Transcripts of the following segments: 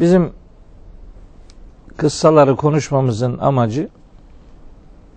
Bizim kıssaları konuşmamızın amacı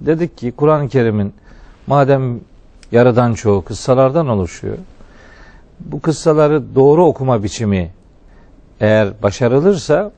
dedik ki Kur'an-ı Kerim'in madem yarıdan çoğu kıssalardan oluşuyor. Bu kıssaları doğru okuma biçimi eğer başarılırsa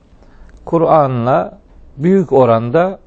Kur'an'la büyük oranda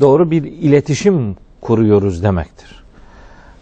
doğru bir iletişim kuruyoruz demektir.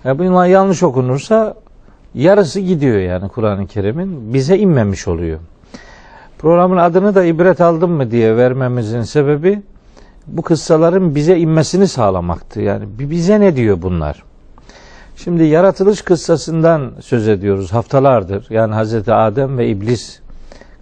Yani bunlar yanlış okunursa yarısı gidiyor yani Kur'an-ı Kerim'in bize inmemiş oluyor. Programın adını da ibret aldım mı diye vermemizin sebebi bu kıssaların bize inmesini sağlamaktı. Yani bize ne diyor bunlar? Şimdi yaratılış kıssasından söz ediyoruz haftalardır. Yani Hazreti Adem ve İblis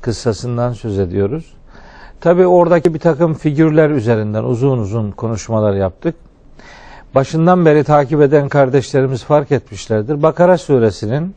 kıssasından söz ediyoruz. Tabi oradaki bir takım figürler üzerinden uzun uzun konuşmalar yaptık. Başından beri takip eden kardeşlerimiz fark etmişlerdir. Bakara suresinin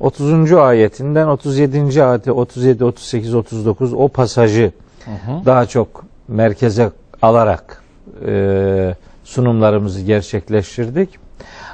30. ayetinden 37. ayeti 37, 38, 39 o pasajı Hı hı. daha çok merkeze alarak e, sunumlarımızı gerçekleştirdik.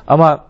Ama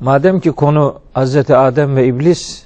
madem ki konu Hazreti Adem ve İblis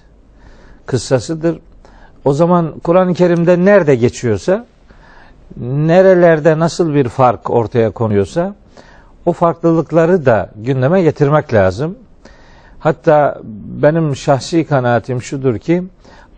kıssasıdır. O zaman Kur'an-ı Kerim'de nerede geçiyorsa, nerelerde nasıl bir fark ortaya konuyorsa o farklılıkları da gündeme getirmek lazım. Hatta benim şahsi kanaatim şudur ki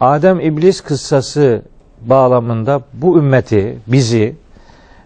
Adem İblis kıssası bağlamında bu ümmeti, bizi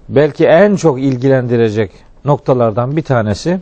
belki en çok ilgilendirecek noktalardan bir tanesi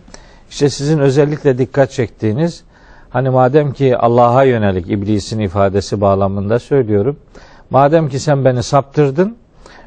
işte sizin özellikle dikkat çektiğiniz hani madem ki Allah'a yönelik iblisin ifadesi bağlamında söylüyorum. Madem ki sen beni saptırdın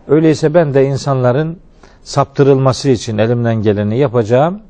öyleyse ben de insanların saptırılması için elimden geleni yapacağım.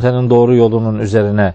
Senin doğru yolunun üzerine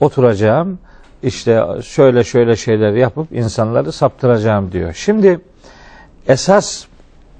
oturacağım. İşte şöyle şöyle şeyler yapıp insanları saptıracağım diyor. Şimdi esas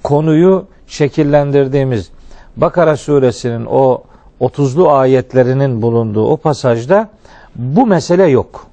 konuyu şekillendirdiğimiz Bakara suresinin o 30'lu ayetlerinin bulunduğu o pasajda bu mesele yok.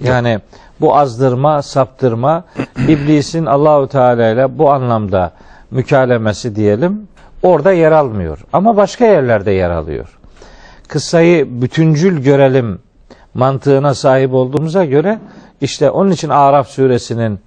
Yani bu azdırma, saptırma, iblisin Allahu Teala ile bu anlamda mükalemesi diyelim orada yer almıyor. Ama başka yerlerde yer alıyor. Kıssayı bütüncül görelim mantığına sahip olduğumuza göre işte onun için Araf suresinin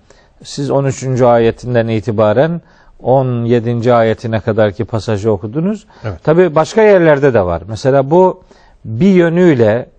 siz 13. ayetinden itibaren 17. ayetine kadarki pasajı okudunuz. Evet. Tabi başka yerlerde de var. Mesela bu bir yönüyle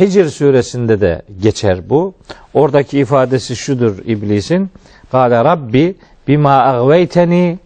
Hicr suresinde de geçer bu. Oradaki ifadesi şudur iblisin. Kale Rabbi bima agveyteni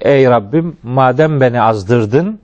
Ey Rabbim madem beni azdırdın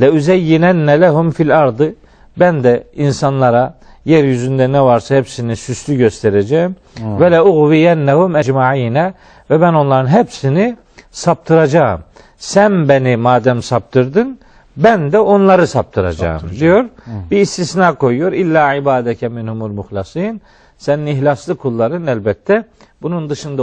le uzeyyinenne lehum fil ardı ben de insanlara yeryüzünde ne varsa hepsini süslü göstereceğim. Ve le ugviyennehum ecmaine ve ben onların hepsini saptıracağım. Sen beni madem saptırdın ben de onları saptıracağım Saptıracağım. diyor. Bir istisna koyuyor. İlla ibadeke minhumul muhlasin. Senin ihlaslı kulların elbette bunun dışında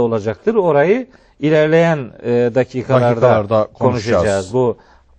olacaktır. Orayı ilerleyen e, dakikalarda, Dakikalarda konuşacağız. konuşacağız. Bu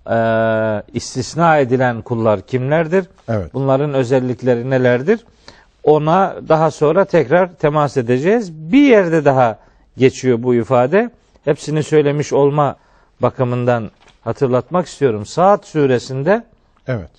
e, istisna edilen kullar kimlerdir? Evet. Bunların özellikleri nelerdir? Ona daha sonra tekrar temas edeceğiz. Bir yerde daha geçiyor bu ifade. Hepsini söylemiş olma bakımından hatırlatmak istiyorum. Saat suresinde Evet.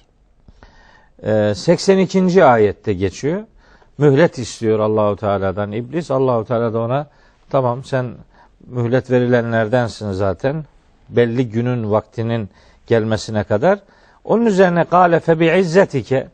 e, 82. ayette geçiyor. Mühlet istiyor Allahu Teala'dan iblis. Allahu Teala da ona tamam sen mühlet verilenlerdensin zaten. Belli günün vaktinin gelmesine kadar. Onun üzerine kâle fe bi izzetike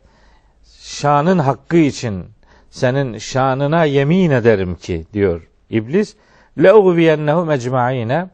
şanın hakkı için senin şanına yemin ederim ki diyor iblis. Le ugviyennehum ecmaine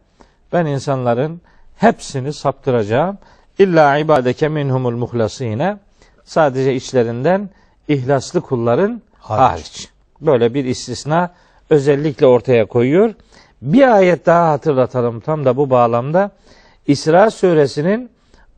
ben insanların hepsini saptıracağım. İlla ibadeke minhumul muhlasine sadece içlerinden ihlaslı kulların Hariç. hariç. Böyle bir istisna özellikle ortaya koyuyor. Bir ayet daha hatırlatalım tam da bu bağlamda. İsra suresinin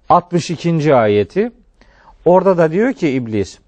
62. ayeti. Orada da diyor ki iblis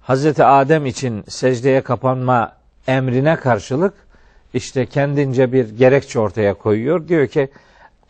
Hazreti Adem için secdeye kapanma emrine karşılık işte kendince bir gerekçe ortaya koyuyor. Diyor ki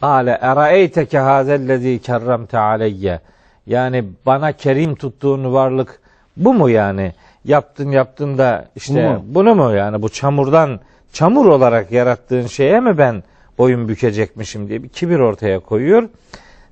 Ale eraeyteke hazellezî kerremte aleyye. Yani bana kerim tuttuğun varlık bu mu yani? Yaptın yaptın da işte Bu mu? bunu mu yani bu çamurdan çamur olarak yarattığın şeye mi ben boyun bükecekmişim diye bir kibir ortaya koyuyor.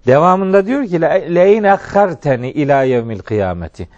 Devamında diyor ki leyn akharteni ila yevmil kıyameti.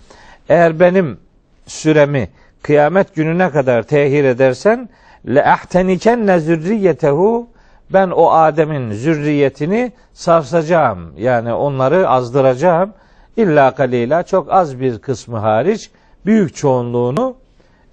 Eğer benim süremi kıyamet gününe kadar tehir edersen le ahtenikenne zürriyetehu ben o Adem'in zürriyetini sarsacağım. Yani onları azdıracağım. İlla kalila çok az bir kısmı hariç büyük çoğunluğunu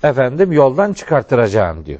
efendim yoldan çıkartıracağım diyor.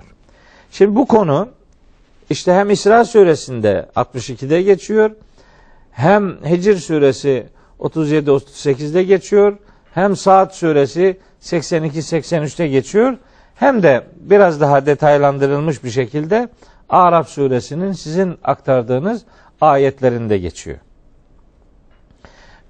Şimdi bu konu işte hem İsra suresinde 62'de geçiyor. Hem Hicr suresi 37-38'de geçiyor. Hem Saat suresi 82-83'te geçiyor. Hem de biraz daha detaylandırılmış bir şekilde Araf suresinin sizin aktardığınız ayetlerinde geçiyor.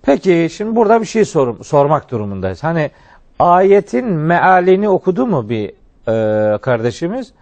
Peki şimdi burada bir şey sor, sormak durumundayız. Hani ayetin mealini okudu mu bir e, kardeşimiz?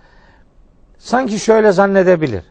Sanki şöyle zannedebilir.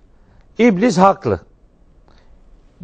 İblis haklı.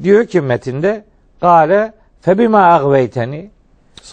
Diyor ki metinde Gale febima agveyteni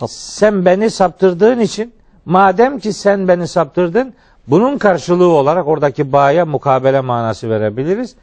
sen beni saptırdığın için madem ki sen beni saptırdın bunun karşılığı olarak oradaki bağya mukabele manası verebiliriz.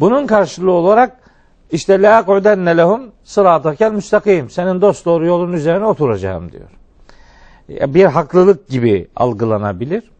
Bunun karşılığı olarak işte la kudenne lehum sıratakel müstakim. Senin dost doğru yolun üzerine oturacağım diyor. Bir haklılık gibi algılanabilir.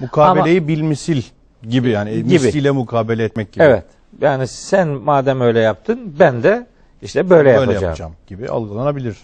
Mukabeleyi bilmisil gibi yani Gibi. misliyle mukabele etmek gibi. Evet. Yani sen madem öyle yaptın ben de işte böyle, Böyle yapacağım. yapacağım gibi algılanabilir.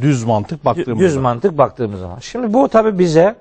Düz mantık baktığımızda. Düz mantık baktığımız zaman. Şimdi bu tabi bize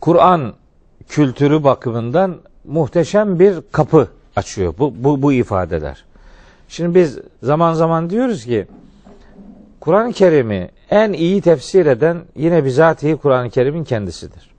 Kur'an kültürü bakımından muhteşem bir kapı açıyor bu, bu, bu ifadeler. Şimdi biz zaman zaman diyoruz ki Kur'an-ı Kerim'i en iyi tefsir eden yine bizatihi Kur'an-ı Kerim'in kendisidir.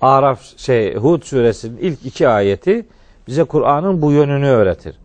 Araf şey Hud suresinin ilk iki ayeti bize Kur'an'ın bu yönünü öğretir.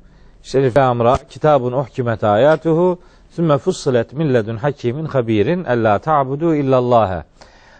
Şerif amra kitabun uhkimet ayatuhu sümme fussilet min ledun hakimin habirin ella ta'budu illallah.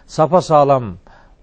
Sapa sağlam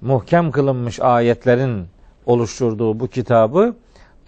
muhkem kılınmış ayetlerin oluşturduğu bu kitabı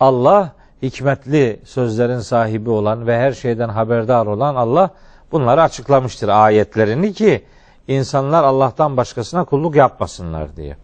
Allah hikmetli sözlerin sahibi olan ve her şeyden haberdar olan Allah bunları açıklamıştır ayetlerini ki insanlar Allah'tan başkasına kulluk yapmasınlar diye.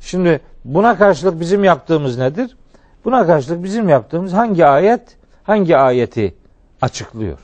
Şimdi buna karşılık bizim yaptığımız nedir? Buna karşılık bizim yaptığımız hangi ayet hangi ayeti açıklıyor?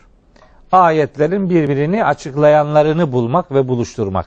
Ayetlerin birbirini açıklayanlarını bulmak ve buluşturmak.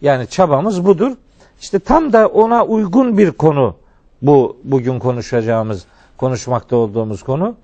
Yani çabamız budur. İşte tam da ona uygun bir konu bu bugün konuşacağımız, konuşmakta olduğumuz konu.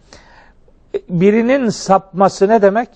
Birinin sapması ne demek?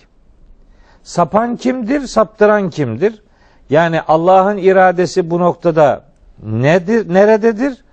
Sapan kimdir, saptıran kimdir? Yani Allah'ın iradesi bu noktada nedir, nerededir?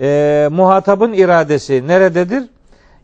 Ee, muhatabın iradesi nerededir?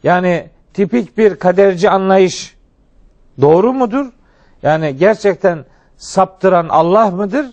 Yani tipik bir kaderci anlayış doğru mudur? Yani gerçekten saptıran Allah mıdır?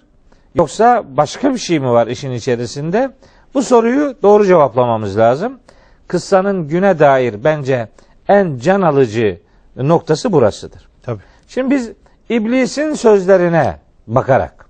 Yoksa başka bir şey mi var işin içerisinde? Bu soruyu doğru cevaplamamız lazım. Kıssanın güne dair bence en can alıcı noktası burasıdır. Tabii. Şimdi biz iblisin sözlerine bakarak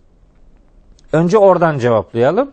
önce oradan cevaplayalım.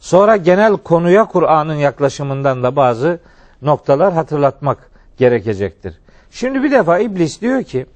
Sonra genel konuya Kur'an'ın yaklaşımından da bazı noktalar hatırlatmak gerekecektir. Şimdi bir defa iblis diyor ki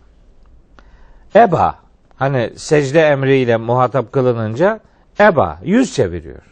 Eba hani secde emriyle muhatap kılınınca Eba yüz çeviriyor.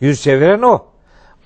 Yüz çeviren o.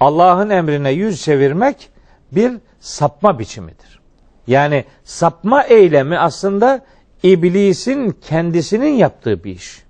Allah'ın emrine yüz çevirmek bir sapma biçimidir. Yani sapma eylemi aslında iblisin kendisinin yaptığı bir iş.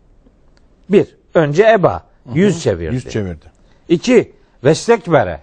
Bir, önce eba, yüz çevirdi. Yüz çevirdi. İki, vestekbere,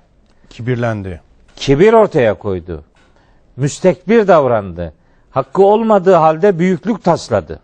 Kibirlendi. kibir ortaya koydu. Müstekbir davrandı. Hakkı olmadığı halde büyüklük tasladı.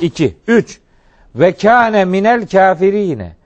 İki, üç, ve kâne minel kafirine.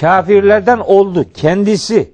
Kafirlerden oldu kendisi.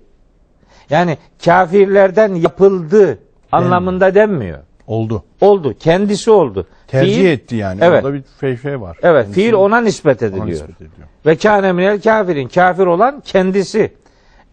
Yani kafirlerden yapıldı anlamında denmiyor. Oldu. Oldu, kendisi oldu. Tercih Fiil- etti yani. Evet. Orada bir feyfe var. Evet, Kendisi fiil ona nispet ona ediliyor. nispet ediliyor. Ve kâne minel kafirin. Kafir olan kendisi.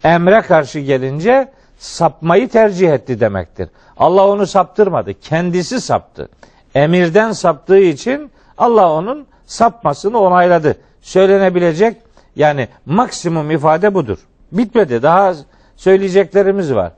Emre karşı gelince sapmayı tercih etti demektir. Allah onu saptırmadı. Kendisi saptı. Emirden saptığı için Allah onun sapmasını onayladı. Söylenebilecek yani maksimum ifade budur. Bitmedi. Daha söyleyeceklerimiz var.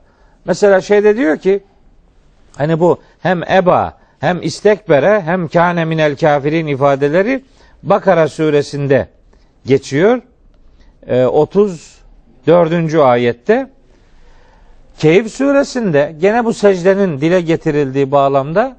Mesela şeyde diyor ki hani bu hem eba hem istekbere hem kâne minel kafirin ifadeleri Bakara suresinde geçiyor. Ee, 34. ayette Keyif suresinde gene bu secdenin dile getirildiği bağlamda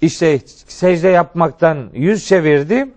işte secde yapmaktan yüz çevirdi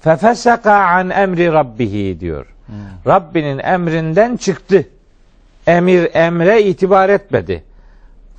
Fefeseka an emri rabbihi diyor. Rabbinin emrinden çıktı. Emir emre itibar etmedi.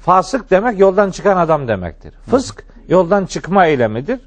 Fasık demek yoldan çıkan adam demektir. Fısk yoldan çıkma eylemidir.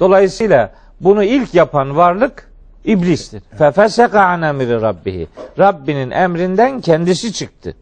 Dolayısıyla bunu ilk yapan varlık iblistir. Fefeseka an emri rabbihi. Rabbinin emrinden kendisi çıktı.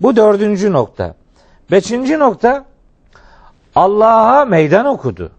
Bu dördüncü nokta. Beşinci nokta Allah'a meydan okudu.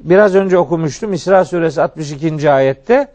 Biraz önce okumuştum İsra suresi 62. ayette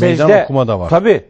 Meydan okuma da var. Tabi.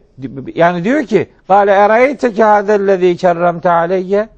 Yani diyor ki Kale erayteke hadellezî kerremte aleyye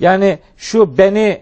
Yani şu beni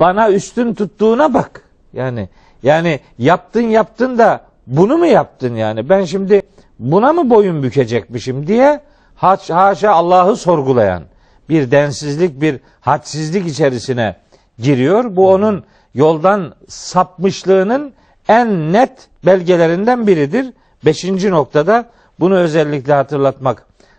bana üstün tuttuğuna bak. Yani yani yaptın yaptın da bunu mu yaptın yani? Ben şimdi buna mı boyun bükecekmişim diye haş, haşa Allah'ı sorgulayan bir densizlik, bir hadsizlik içerisine giriyor. Bu onun yoldan sapmışlığının en net belgelerinden biridir. Beşinci noktada bunu özellikle hatırlatmak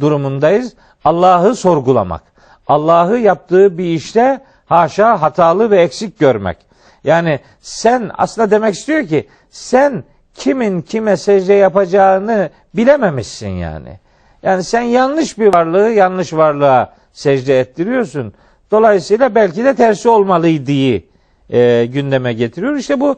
durumundayız. Allah'ı sorgulamak. Allah'ı yaptığı bir işte haşa hatalı ve eksik görmek. Yani sen aslında demek istiyor ki sen kimin kime secde yapacağını bilememişsin yani. Yani sen yanlış bir varlığı yanlış varlığa secde ettiriyorsun. Dolayısıyla belki de tersi olmalıydı e, gündeme getiriyor. İşte bu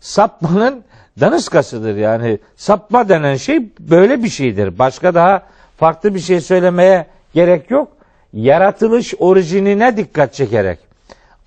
sapmanın daniskasıdır yani. Sapma denen şey böyle bir şeydir. Başka daha farklı bir şey söylemeye gerek yok. Yaratılış orijinine dikkat çekerek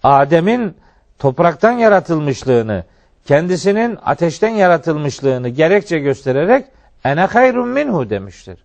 Adem'in topraktan yaratılmışlığını, kendisinin ateşten yaratılmışlığını gerekçe göstererek ene hayrun minhu demiştir.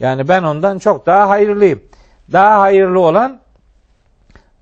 Yani ben ondan çok daha hayırlıyım. Daha hayırlı olan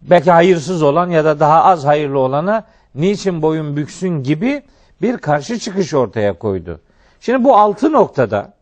belki hayırsız olan ya da daha az hayırlı olana niçin boyun büksün gibi bir karşı çıkış ortaya koydu. Şimdi bu altı noktada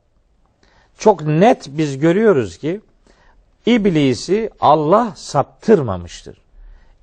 çok net biz görüyoruz ki İblisi Allah saptırmamıştır.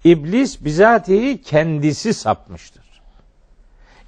İblis bizatihi kendisi sapmıştır.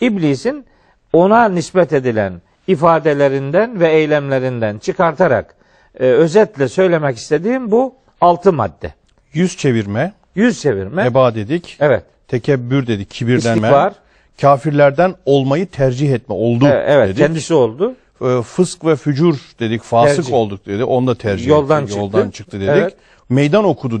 İblisin ona nispet edilen ifadelerinden ve eylemlerinden çıkartarak e, özetle söylemek istediğim bu altı madde. Yüz çevirme, Yüz çevirme. eba dedik, Evet. tekebbür dedik, kibirlenme, İstikbar. kafirlerden olmayı tercih etme oldu Evet, evet dedik. kendisi oldu. Ee, fısk ve fücur dedik, fasık Tercih. olduk dedi. Onu da tercih Yoldan etti, çıktı. yoldan çıktı dedik. Evet. Meydan okudu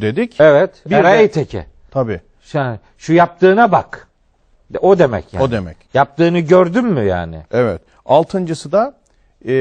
dedik. Evet. Bir de- teke. Tabii. Yani şu yaptığına bak. O demek yani. O demek. Yaptığını gördün mü yani? Evet. Altıncısı da e,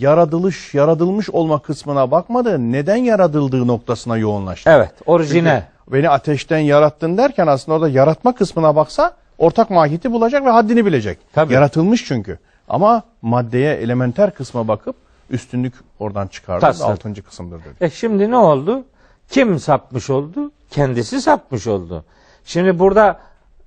yaratılış, yaratılmış olma kısmına bakmadı. Neden yaratıldığı noktasına yoğunlaştı. Evet. Orijine. Beni ateşten yarattın derken aslında orada yaratma kısmına baksa ortak mahiyeti bulacak ve haddini bilecek. Tabii. Yaratılmış çünkü. Ama maddeye, elementer kısma bakıp üstünlük oradan çıkardı. Tasladı. Altıncı kısımdır dedi. E şimdi ne oldu? Kim sapmış oldu? Kendisi sapmış oldu. Şimdi burada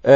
e,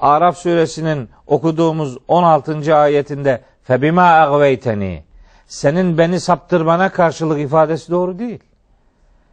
Araf suresinin okuduğumuz 16. ayetinde febima agveyteni senin beni saptırmana karşılık ifadesi doğru değil.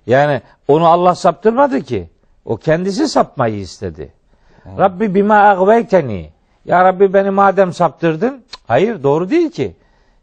Yani onu Allah saptırmadı ki. O kendisi sapmayı istedi. Rabbi bima agveyteni. Ya Rabbi beni madem saptırdın. Hayır doğru değil ki.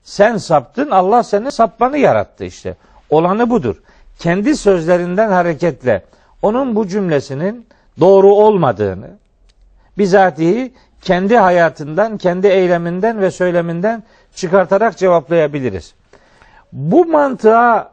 Sen saptın Allah senin sapmanı yarattı işte. Olanı budur. Kendi sözlerinden hareketle onun bu cümlesinin doğru olmadığını bizatihi kendi hayatından, kendi eyleminden ve söyleminden çıkartarak cevaplayabiliriz. Bu mantığa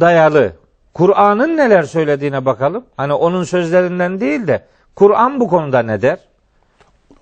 dayalı Kur'an'ın neler söylediğine bakalım. Hani onun sözlerinden değil de Kur'an bu konuda ne der?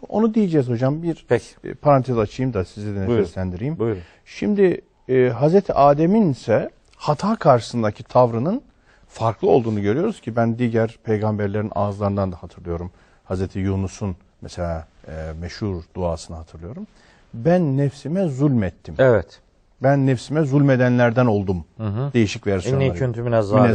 Onu diyeceğiz hocam. Bir Peki. e, parantez açayım da sizi de nefeslendireyim. Buyurun. Şimdi e, Hazreti Adem'in ise hata karşısındaki tavrının farklı olduğunu görüyoruz ki ben diğer peygamberlerin ağızlarından da hatırlıyorum. Hazreti Yunus'un mesela e, meşhur duasını hatırlıyorum. Ben nefsime zulmettim. Evet. Ben nefsime zulmedenlerden oldum. hı. Değişik versiyonları. İnni küntü zalimin.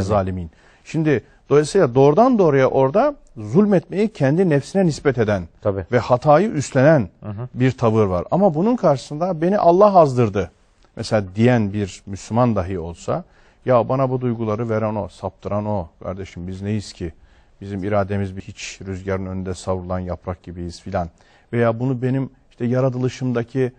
zalimin. Şimdi dolayısıyla doğrudan doğruya orada zulmetmeyi kendi nefsine nispet eden Tabii. ve hatayı üstlenen bir tavır var. Ama bunun karşısında beni Allah azdırdı. Mesela diyen bir Müslüman dahi olsa ya bana bu duyguları veren o, saptıran o. Kardeşim biz neyiz ki? Bizim irademiz bir hiç rüzgarın önünde savrulan yaprak gibiyiz filan. Veya bunu benim işte yaratılışımdaki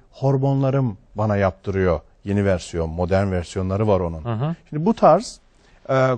hormonlarım bana yaptırıyor. Yeni versiyon, modern versiyonları var onun. Şimdi bu tarz e,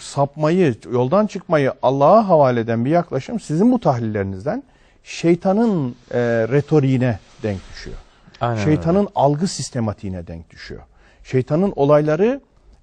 sapmayı, yoldan çıkmayı Allah'a havale eden bir yaklaşım sizin bu tahlillerinizden şeytanın e, retoriğine denk düşüyor. Aynen şeytanın algı sistematiğine denk düşüyor. Şeytanın olayları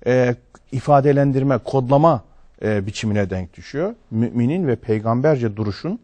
e, ifadelendirme, kodlama e, biçimine denk düşüyor. Müminin ve peygamberce duruşun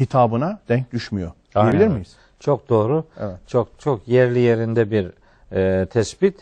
hitabına denk düşmüyor. Aynen Diyebilir öyle. miyiz? Çok doğru. Evet. Çok çok yerli yerinde bir e, tespit.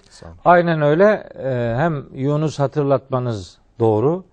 Aynen öyle. E, hem Yunus hatırlatmanız doğru.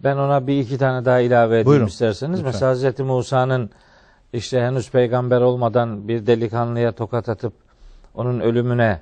Ben ona bir iki tane daha ilave edeyim Buyurun. isterseniz. Lütfen. Mesela Hazreti Musa'nın işte henüz peygamber olmadan bir delikanlıya tokat atıp onun ölümüne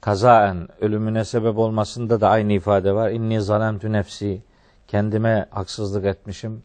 kazaen ölümüne sebep olmasında da aynı ifade var. İnni zalemtü nefsi kendime haksızlık etmişim.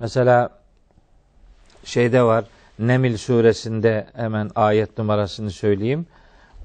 Mesela şeyde var. Nemil suresinde hemen ayet numarasını söyleyeyim.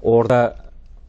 Orada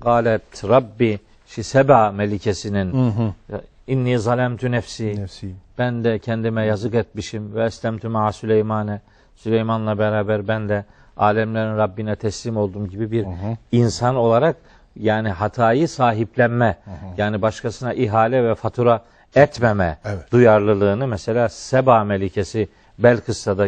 galet Rabbi şi seba melikesinin Hı hı. inni zalemtü nefsi Nefsi. ben de kendime yazık etmişim ve estemtü ma Süleyman'e Süleyman'la beraber ben de alemlerin Rabbine teslim oldum gibi bir Hı hı. insan olarak yani hatayı sahiplenme yani başkasına ihale ve fatura etmeme Evet. duyarlılığını mesela Seba Melikesi Belkıs'ta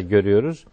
görüyoruz.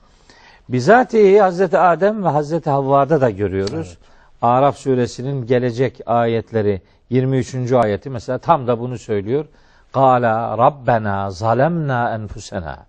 Bizatihi Hazreti Adem ve Hazreti Havva'da da görüyoruz. Araf suresinin gelecek ayetleri 23. ayeti mesela tam da bunu söylüyor. Kala Rabbena zalemna enfusena.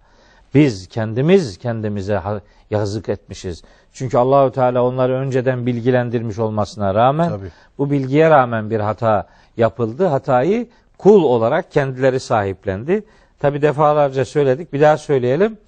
Biz kendimiz kendimize yazık etmişiz. Çünkü Allahü Teala onları önceden bilgilendirmiş olmasına rağmen Tabii. bu bilgiye rağmen bir hata yapıldı. Hatayı kul olarak kendileri sahiplendi. Tabi defalarca söyledik. Bir daha söyleyelim.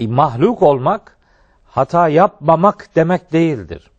E, mahluk olmak hata yapmamak demek değildir.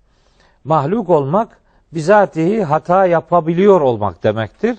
Mahluk olmak bizatihi hata yapabiliyor olmak demektir.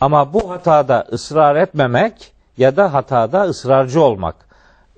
Ama bu hatada ısrar etmemek ya da hatada ısrarcı olmak.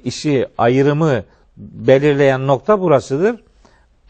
İşi ayrımı belirleyen nokta burasıdır.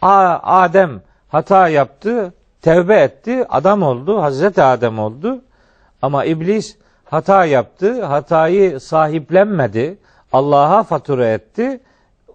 Adem hata yaptı, tevbe etti, adam oldu, Hazreti Adem oldu. Ama iblis hata yaptı, hatayı sahiplenmedi, Allah'a fatura etti,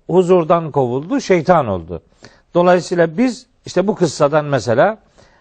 huzurdan kovuldu, şeytan oldu. Dolayısıyla biz işte bu kıssadan mesela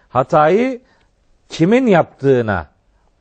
hatayı kimin yaptığına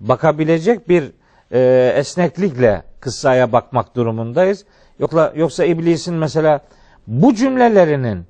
bakabilecek bir e, esneklikle kıssaya bakmak durumundayız. Yoksa, yoksa iblisin mesela bu cümlelerinin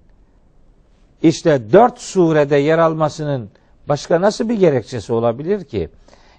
işte dört surede yer almasının başka nasıl bir gerekçesi olabilir ki?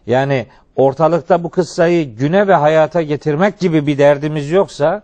Yani ortalıkta bu kıssayı güne ve hayata getirmek gibi bir derdimiz yoksa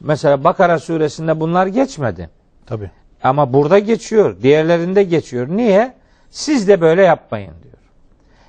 mesela Bakara suresinde bunlar geçmedi. Tabii. Ama burada geçiyor. Diğerlerinde geçiyor. Niye? Siz de böyle yapmayın diyor.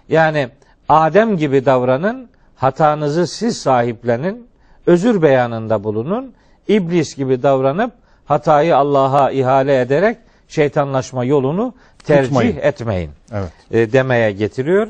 Yani Adem gibi davranın, hatanızı siz sahiplenin, özür beyanında bulunun. İblis gibi davranıp hatayı Allah'a ihale ederek şeytanlaşma yolunu tercih Tutmayın. etmeyin Evet. e, demeye getiriyor.